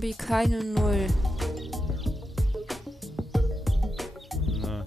irgendwie keine Null. Ne.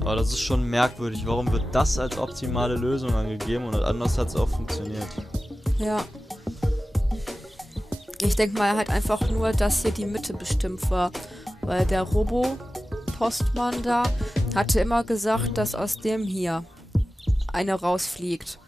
Aber das ist schon merkwürdig. Warum wird das als optimale Lösung angegeben und anders hat es auch funktioniert? Ja. Ich denke mal halt einfach nur, dass hier die Mitte bestimmt war. Weil der Robo-Postmann da hatte immer gesagt, dass aus dem hier eine rausfliegt.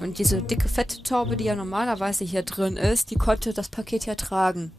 Und diese dicke, fette Taube, die ja normalerweise hier drin ist, die konnte das Paket ja tragen.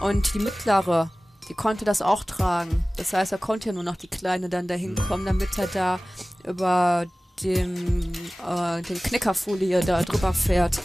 Und die mittlere, die konnte das auch tragen. Das heißt, er konnte ja nur noch die kleine dann dahin kommen, damit er da über dem, äh, den Knickerfolie da drüber fährt.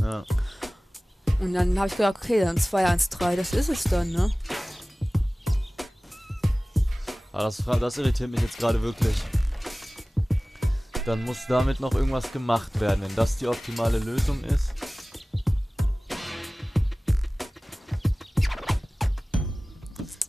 Ja. Und dann habe ich gedacht, okay, dann 213, das ist es dann, ne? Aber das, fra- das irritiert mich jetzt gerade wirklich. Dann muss damit noch irgendwas gemacht werden, wenn das die optimale Lösung ist.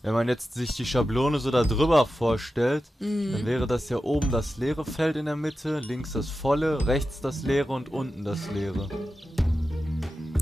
Wenn man jetzt sich die Schablone so da drüber vorstellt, dann wäre das ja oben das leere Feld in der Mitte, links das volle, rechts das leere und unten das leere.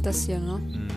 Das hier, ne? Mhm.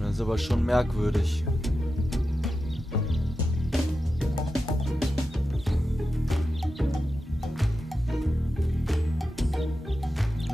Das ist aber schon merkwürdig.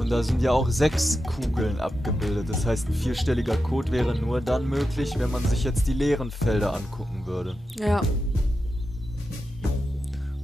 Und da sind ja auch sechs Kugeln abgebildet. Das heißt, ein vierstelliger Code wäre nur dann möglich, wenn man sich jetzt die leeren Felder angucken würde. Ja.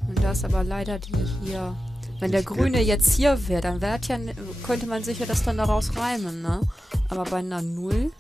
Und da ist aber leider die hier. Wenn der Die Grüne jetzt hier wäre, dann wär ja, könnte man sicher das dann daraus reimen, ne? Aber bei einer Null.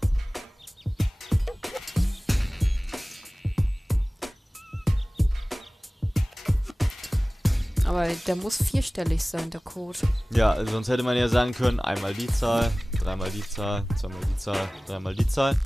Aber der muss vierstellig sein, der Code. Ja, also sonst hätte man ja sagen können, einmal die Zahl, dreimal die Zahl, zweimal die Zahl, dreimal die Zahl.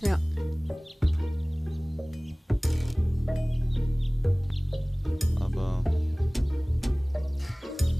Ja. Aber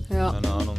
Ja, keine Ahnung.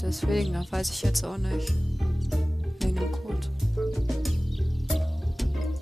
deswegen, da weiß ich jetzt auch nicht. Wegen dem Code.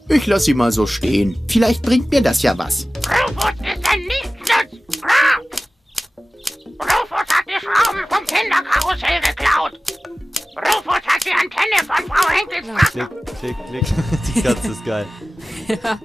Ich lass sie mal so stehen. Vielleicht bringt mir das ja was. Kinderkarussell geklaut! Rufus hat die Antenne von Frau Henkels. Klick, klick, klick. Die Katze ist geil. Ja.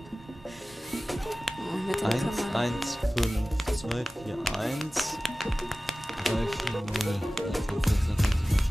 Oh, mit dem 1, kann man- 1, 5, 2, 4, 1, 3, 4, 0, 5, 6, 7, 8, 2,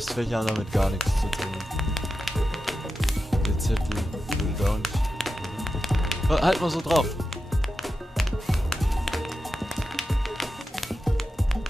Postfächer haben damit gar nichts zu tun. Der Zettel will da halt mal so drauf.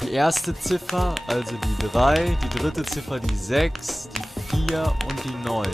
Die erste Ziffer, also die 3, die dritte Ziffer die 6, die 4 und die 9.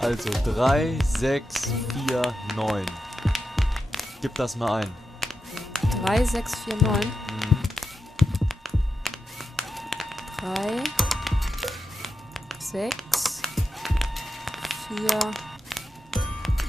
Also 3, 6, 4, 9. Gib das mal ein. 3, 6, 4, 9. Mhm. 3, 6, 4,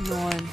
9.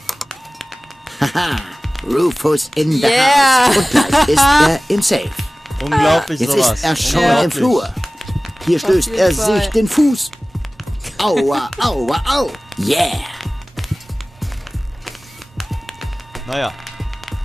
Haha, Rufus in the Yeah. house. Und gleich ist er im Safe. Unglaublich Jetzt sowas. ist er schon im. Flur. Hier stößt er Fall. sich den Fuß. Aua, aua, au. Yeah. Naja,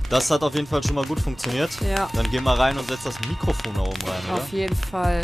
das hat auf jeden Fall schon mal gut funktioniert. Ja. Dann geh mal rein und setz das Mikrofon da oben rein, oder? Auf jeden Fall.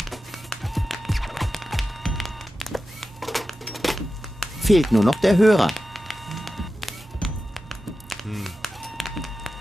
Fehlt nur noch der Hörer.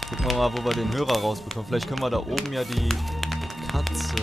Gucken wir mal, wo wir den Hörer rausbekommen. Vielleicht können wir da oben ja die Katze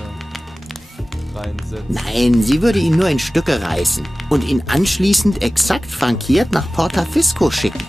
reinsetzen. Nein, sie würde ihn nur in Stücke reißen und ihn anschließend exakt frankiert nach Porta Fisco schicken.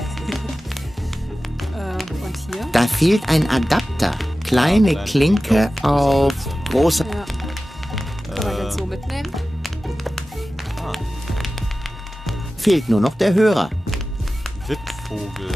Äh, und hier? Da fehlt ein Adapter. Kleine Kleine Klinke auf große... Ja. Kann man den so mitnehmen? Fehlt nur noch der Hörer. Wippvogel.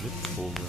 Wippvogel.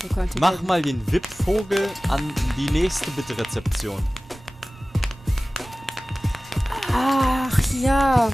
So Mach mal den Wippvogel an die nächste bitte Rezeption. Ah, ja.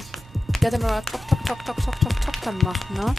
Der hat immer tok, tok, tok, tok, tok, tok, tok gemacht, ne?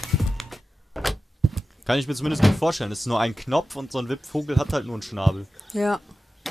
Kann ich mir zumindest gut vorstellen. Es ist nur ein Knopf und so ein Wippvogel hat halt nur einen Schnabel. Ja.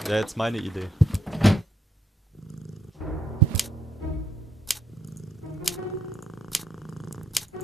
Wäre jetzt meine Idee.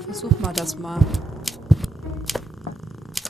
Versuch mal das mal.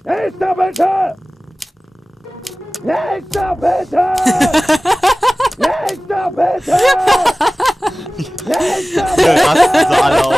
Nächster bitte! Nächster bitte! Nächster bitte! Nächster Wir rasten so alle aus.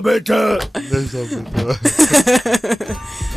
Nächster bitte! Nächster bitte.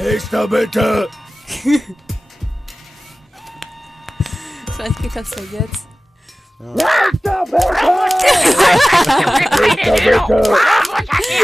Nächster bitte! Vielleicht geht das ja jetzt. Nächster bitte!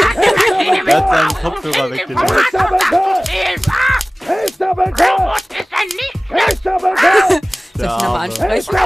Handmaschine mit Er hat seinen Kopfhörer weggelegt. Nächster bitte! Nächster bitte! Nächster bitte! Soll ich ihn Arme. ansprechen? Er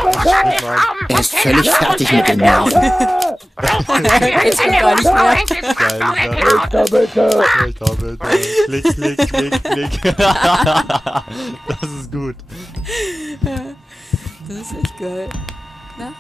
vom ist völlig fertig mit den Nerven. Mir Antenne gar nicht mehr. Nächster bitte! Nächster bitte. Klick, klick, klick, klick. das ist gut. Das ist echt geil. Na?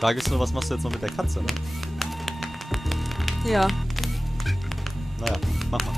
Frage ist nur, was machst du jetzt noch mit der Katze, ne? Ja. Naja, mach mal.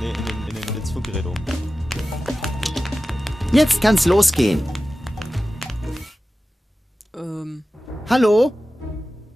Nee, in den, in den, ins Fluggerät oben. Jetzt kann's losgehen. Hallo?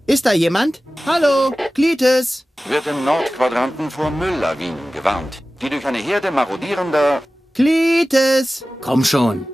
Ist da jemand? Hallo? Glites? wird im Nordquadranten vor Mülllawinen gewarnt, die durch eine Herde marodierender... Glites? Komm schon.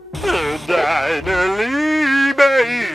Deine Liebe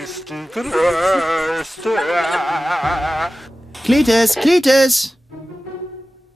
ist die größte. Klites, Klites!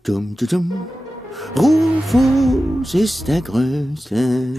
Dum, dum, dum. Rufus ist der Größte.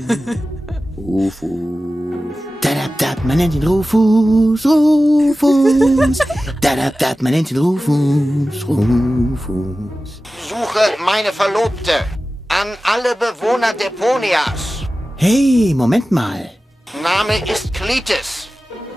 Rufus. Dadab, dab, man nennt ihn Rufus, Rufus. Dadab, dab, man nennt ihn Rufus, Rufus. Suche meine Verlobte an alle Bewohner Deponias. Hey, Moment mal. Name ist Klitis.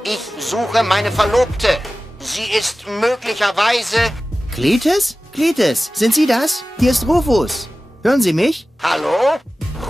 Ich suche meine Verlobte. Sie ist möglicherweise... Klites? Klites, sind Sie das? Hier ist Rufus. Hören Sie mich? Hallo?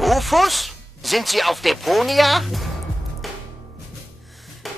Rufus? Sind Sie auf Deponia?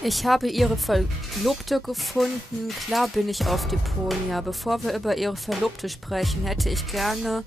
Ich habe ihre Verlobte gefunden. Klar bin ich auf Deponia. Bevor wir über ihre Verlobte sprechen, hätte ich gerne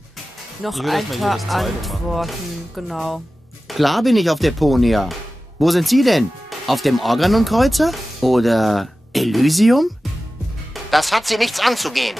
noch Ich ein paar. Antworten. Genau. Klar bin ich auf Deponia. Wo sind Sie denn? Auf dem Organon-Kreuzer? Oder Elysium? Das hat Sie nichts anzugehen.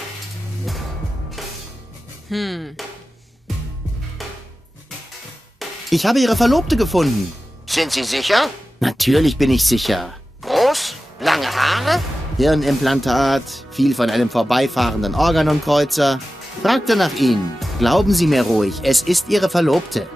Ich habe Ihre Verlobte gefunden. Sind Sie sicher? Natürlich bin ich sicher. Groß? Lange Haare? Hirnimplantat, fiel von einem vorbeifahrenden Organon-Kreuzer. Fragte nach Ihnen. Glauben Sie mir ruhig, es ist Ihre Verlobte.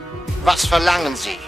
Was verlangen Sie?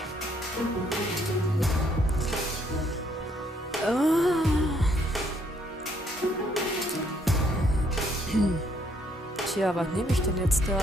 Tja, was nehme ich denn jetzt da?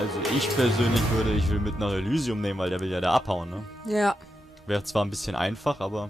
Also ich persönlich würde, ich will mit nach Elysium nehmen, weil der will ja da abhauen, ne? Ja, Wäre zwar ein bisschen einfach, aber...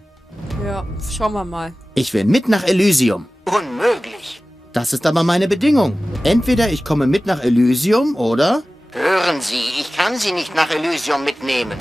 ja, schauen wir mal. Ich will mit nach Elysium. Unmöglich. Das ist aber meine Bedingung. Entweder ich komme mit nach Elysium oder... Hören Sie, ich kann Sie nicht nach Elysium mitnehmen.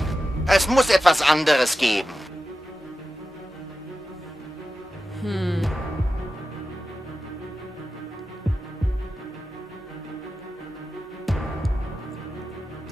Es muss etwas anderes geben.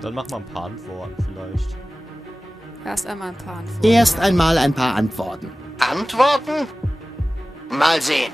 Dann mach mal ein paar Antworten vielleicht. Erst einmal ein paar Antworten. Erst einmal ein paar Antworten. Antworten? Mal sehen.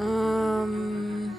Ähm.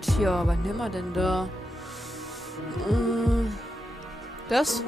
Tja, was nehmen wir denn da? Äh, Das?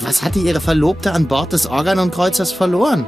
Was hatte Ihre Verlobte an Bord des Organon-Kreuzers verloren?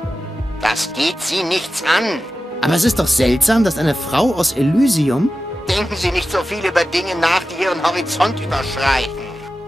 Das geht Sie nichts an. Aber es ist doch seltsam, dass eine Frau aus Elysium... Denken Sie nicht so viel über Dinge nach, die Ihren Horizont überschreiten.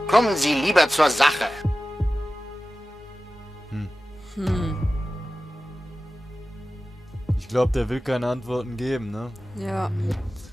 Kommen Sie lieber zur Sache. Ich glaube, der will keine Antworten geben, ne? Ja.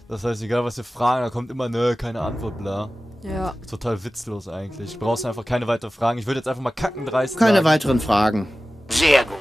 Das heißt, egal was wir fragen, da kommt immer, nö, keine Antwort, bla. Ja. Total witzlos eigentlich. Du brauchst einfach keine weiteren Fragen. Ich würde jetzt einfach mal kacken dreist Keine sagen. weiteren Fragen. Sehr gut.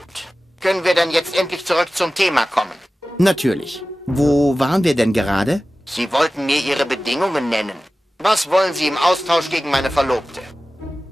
Können wir dann jetzt endlich zurück zum Thema kommen? Natürlich. Wo waren wir denn gerade? Sie wollten mir Ihre Bedingungen nennen. Was wollen Sie im Austausch gegen meine Verlobte?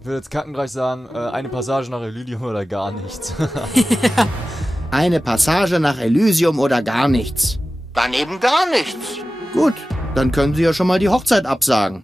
Ich würde jetzt kackendreich sagen, äh, eine Passage nach Elysium oder gar nichts. Eine Passage nach Elysium oder gar nichts. Dann eben gar nichts. Gut, dann können Sie ja schon mal die Hochzeit absagen.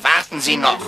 Warten Sie noch.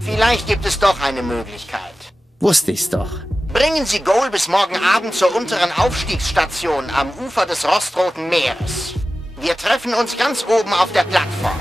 Vielleicht gibt es doch eine Möglichkeit. Wusste ich's doch. Bringen Sie Goal bis morgen Abend zur unteren Aufstiegsstation am Ufer des Rostroten Meeres. Wir treffen uns ganz oben auf der Plattform.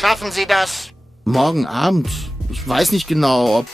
Schaffen Sie das? Morgen Abend. Ich weiß nicht genau, ob...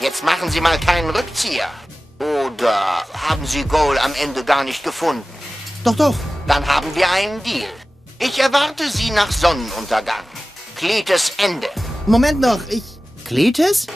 Jetzt machen Sie mal keinen Rückzieher. Oder haben Sie Goal am Ende gar nicht gefunden? Doch, doch. Dann haben wir einen Deal. Ich erwarte Sie nach Sonnenuntergang. Kletes Ende. Moment noch, ich... Kletes?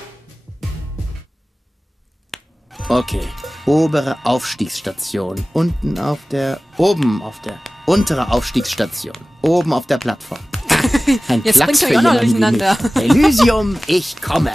Okay. Obere Aufstiegsstation. Unten auf der... Oben auf der... Untere Aufstiegsstation. Oben auf der Plattform. Ein Jetzt Platz bringt für euch auch noch jemanden durcheinander. Elysium, ich komme.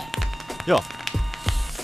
ja.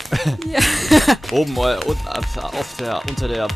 Oben äh, unten auf, auf der, unter der.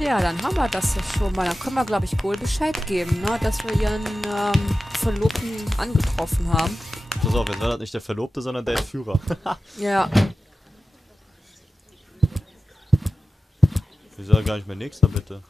Ja, dann haben wir das ja schon mal. Dann können wir, glaube ich, Goal Bescheid geben, ne? dass wir ihren ähm, Verlobten angetroffen haben. Pass auf, jetzt war das nicht der Verlobte, sondern der Führer. Ja. Ich sage gar nicht mehr nächster, bitte.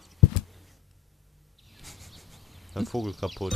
Dein Vogel kaputt.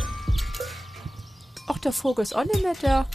Ach, der Vogel ist auch nicht mehr der.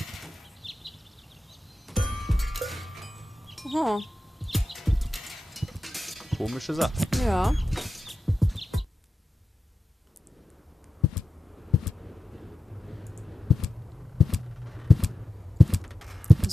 Aha, Komische Sache. ja.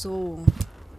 So.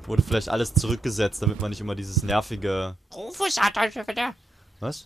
Wurde vielleicht alles zurückgesetzt, damit man nicht immer dieses nervige. Rufus hat euch wieder. Was?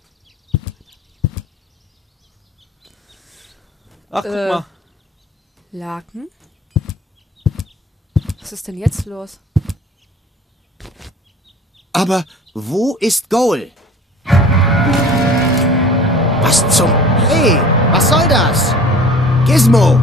Ach, guck Äh. mal. Laken? Was ist denn jetzt los? Aber wo ist Goal? Was zum... Hey, was soll das? Gizmo!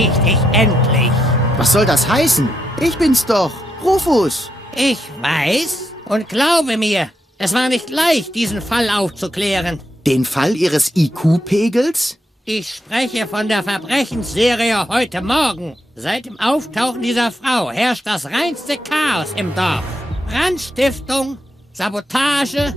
Ich dich endlich. Was soll das heißen? Ich bin's doch, Rufus. Ich weiß und glaube mir, es war nicht leicht, diesen Fall aufzuklären. Den Fall Ihres IQ-Pegels? Ich spreche von der Verbrechensserie heute Morgen. Seit dem Auftauchen dieser Frau herrscht das reinste Chaos im Dorf. Brandstiftung, Sabotage,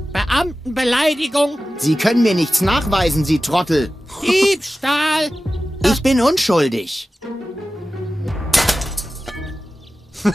Beamtenbeleidigung, Sie können mir nichts nachweisen, Sie Trottel. Diebstahl. Ich bin unschuldig.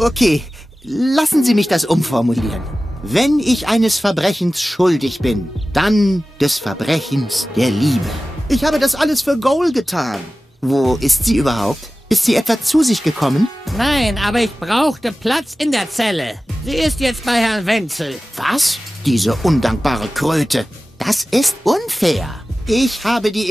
Okay, lassen Sie mich das umformulieren. Wenn ich eines Verbrechens schuldig bin, dann des Verbrechens der Liebe. Ich habe das alles für Goal getan. Wo ist sie überhaupt? Ist sie etwa zu sich gekommen? Nein, aber ich brauchte Platz in der Zelle. Sie ist jetzt bei Herrn Wenzel. Was? Diese undankbare Kröte. Das ist unfair. Ich habe die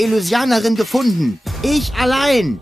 Illusianerin gefunden. Ich allein.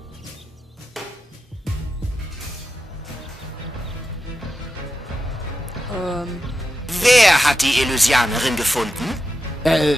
Ähm, Wer hat die Illusianerin gefunden? Äh,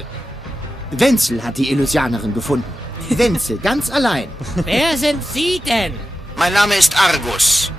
Wenzel hat die Illusianerin gefunden. Wenzel, ganz allein. Wer sind Sie denn? Mein Name ist Argus.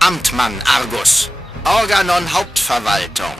Amtmann Argus. Organon Hauptverwaltung.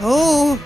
Oh,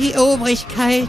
die Obrigkeit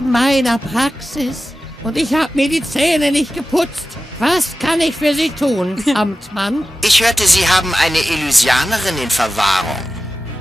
meiner Praxis. Und ich habe mir die Zähne nicht geputzt. Was kann ich für Sie tun, Amtmann? Ich hörte, Sie haben eine Illusianerin in Verwahrung.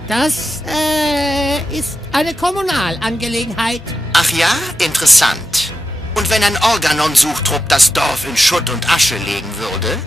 Das äh, ist eine Kommunalangelegenheit. Ach ja, interessant. Und wenn ein Organon-Suchtrupp das Dorf in Schutt und Asche legen würde,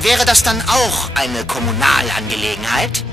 wäre das dann auch eine Kommunalangelegenheit?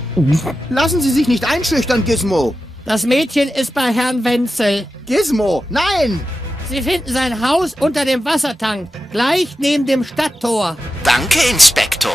Lassen Sie sich nicht einschüchtern, Gizmo. Das Mädchen ist bei Herrn Wenzel. Gizmo, nein! Sie finden sein Haus unter dem Wassertank, gleich neben dem Stadttor. Danke, Inspektor.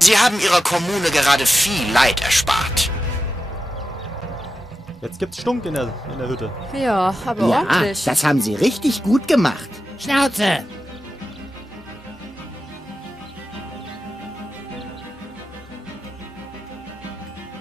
Sie haben Ihrer Kommune gerade viel Leid erspart. Jetzt gibt's Stunk in der, in der Hütte. ja, aber Ja, ordentlich. das haben Sie richtig gut gemacht. Schnauze!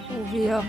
Oh, wir.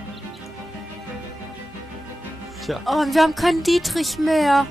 Tja, Oh, und wir haben keinen Dietrich mehr.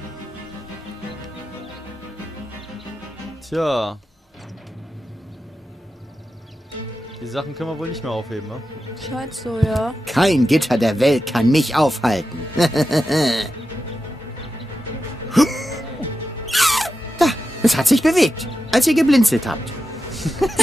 tja. Die Sachen können wir wohl nicht mehr aufheben, ne? Scheint so, ja. Kein Gitter der Welt kann mich aufhalten. da, es hat sich bewegt, als ihr geblinzelt habt.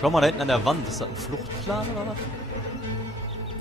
Schau mal da hinten an der Wand. Ist das ein Fluchtplan oder was?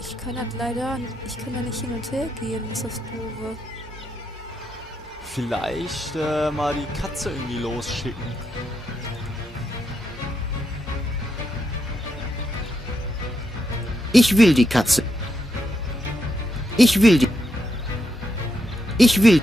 Ich kann das leider, ich kann da nicht hin und her gehen, das ist das doofe. Vielleicht äh, mal die Katze irgendwie losschicken. Ich will die Katze. Ich will die. Ich will.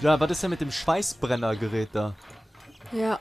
Ja, was ist denn mit dem Schweißbrennergerät da? Ja.